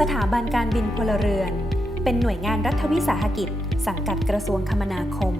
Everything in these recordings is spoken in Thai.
สถาบันการบินพลเรือน เป็นหน่วยงานรัฐวิสาหกิจ สังกัดกระทรวงคมนาคม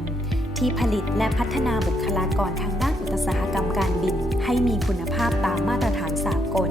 ที่ผลิตและพัฒนาบุคลากรทางด้านอุตสาหกรรมการบิน ให้มีคุณภาพตามมาตรฐานสากล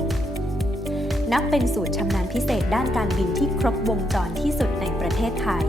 นับเป็นศูนย์ชำนาญพิเศษด้านการบินที่ครบวงจรที่สุดในประเทศไทย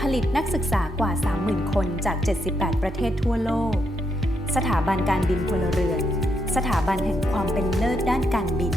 ผลิตนักศึกษากว่า 30,000 คนจาก 78 ประเทศทั่วโลก สถาบันการบินพลเรือน สถาบันแห่งความเป็นเลิศด้านการบิน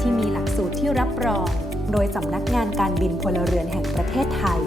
ที่มีหลักสูตรที่รับรอง โดยสำนักงานการบินพลเรือนแห่งประเทศไทย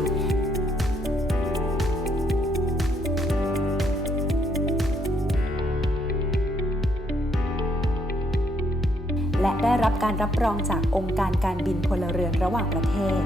และได้รับการรับรองจากองค์การการบินพลเรือนระหว่างประเทศ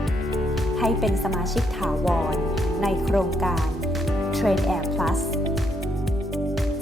ให้เป็นสมาชิกถาวร ในโครงการ Trade Air Plus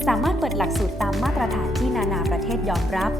สามารถเปิดหลักสูตรตามมาตรฐานที่นานาประเทศยอมรับ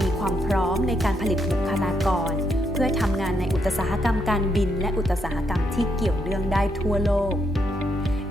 มีความพร้อมในการผลิตบุคลากร เพื่อทำงานในอุตสาหกรรมการบิน และอุตสาหกรรมที่เกี่ยวเนื่องได้ทั่วโลก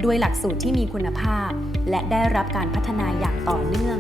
ด้วยหลักสูตรที่มีคุณภาพ และได้รับการพัฒนาอย่างต่อเนื่อง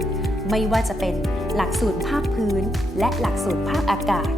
ไม่ว่าจะเป็นหลักสูตรภาคพื้น และหลักสูตรภาคอากาศ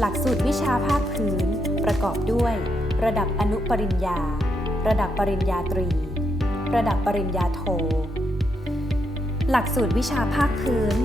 หลักสูตรวิชาภาคพื้น ประกอบด้วย ระดับอนุปริญญา ระดับปริญญาตรี ระดับปริญญาโท หลักสูตรวิชาภาคพื้น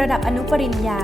ระดับอนุปริญญา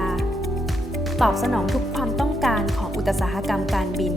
ตอบสนองทุกความต้องการของอุตสาหกรรมการบิน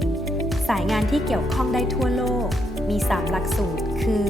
สายงานที่เกี่ยวข้องได้ทั่วโลก มี 3 หลักสูตร คือ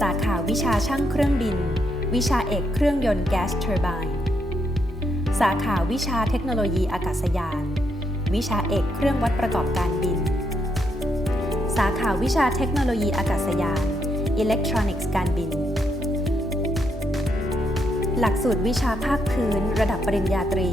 สาขาวิชาช่างเครื่องบิน วิชาเอกเครื่องยนต์แก๊สเทอร์ไบน์สาขาวิชาเทคโนโลยีอากาศยาน วิชาเอกเครื่องวัดประกอบการบิน สาขาวิชาเทคโนโลยีอากาศยาน อิเล็กทรอนิกส์การบิน หลักสูตรวิชาภาคพื้นระดับปริญญาตรี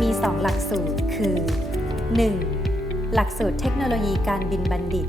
มี 2 หลักสูตรคือ 1. หลักสูตรเทคโนโลยีการบินบัณฑิต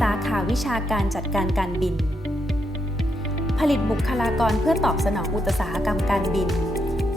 สาขาวิชาการจัดการการบิน ผลิตบุคลากรเพื่อตอบสนองอุตสาหกรรมการบิน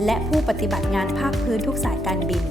และผู้ปฏิบัติงานภาคพื้นทุกสายการบิน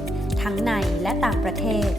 ทั้งในและต่างประเทศ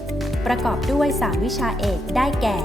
ประกอบด้วย 3 วิชาเอกได้แก่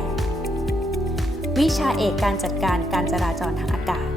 วิชาเอกการจัดการการจราจรทางอากาศ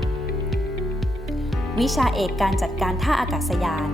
วิชาเอกการจัดการท่าอากาศยาน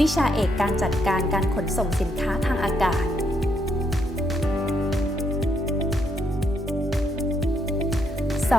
วิชาเอกการจัดการการขนส่งสินค้าทางอากาศ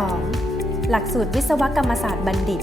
2. หลักสูตรวิศวกรรมศาสตร์บัณฑิต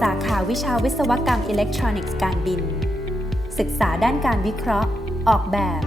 สาขาวิชาวิศวกรรมอิเล็กทรอนิกส์การบิน ศึกษาด้านการวิเคราะห์ ออกแบบ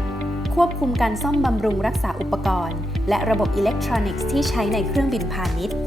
ควบคุมการซ่อมบำรุงรักษาอุปกรณ์ และระบบอิเล็กทรอนิกส์ที่ใช้ในเครื่องบินพาณิชย์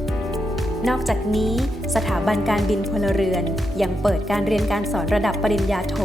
นอกจากนี้ สถาบันการบินพลเรือนยังเปิดการเรียนการสอนระดับปริญญาโท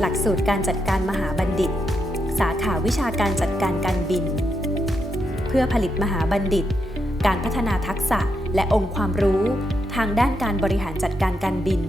หลักสูตรการจัดการมหาบัณฑิต สาขาวิชาการจัดการการบิน เพื่อผลิตมหาบัณฑิต การพัฒนาทักษะและองค์ความรู้ ทางด้านการบริหารจัดการการบิน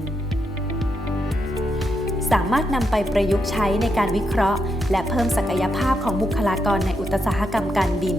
สามารถนำไปประยุกต์ใช้ในการวิเคราะห์ และเพิ่มศักยภาพของบุคลากรในอุตสาหกรรมการบิน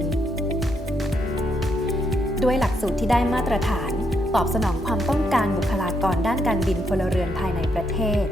ด้วยหลักสูตรที่ได้มาตรฐาน ตอบสนองความต้องการบุคลากรด้านการบินพลเรือนภายในประเทศ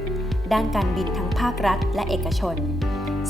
ด้านการบินทั้งภาครัฐ และเอกชน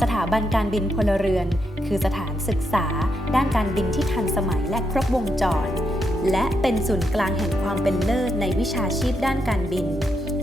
สถาบันการบินพลเรือน คือสถานศึกษา ด้านการบินที่ทันสมัยและครบวงจร และเป็นศูนย์กลางแห่งความเป็นเลิศในวิชาชีพด้านการบิน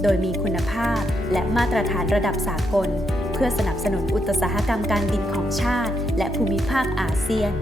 โดยมีคุณภาพและมาตรฐานระดับสากล เพื่อสนับสนุนอุตสาหกรรมการบินของชาติ และภูมิภาคอาเซียน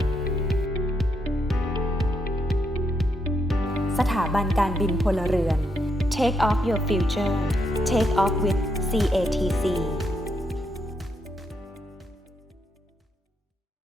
สถาบันการบินพลเรือน Take off your future Take off with CATC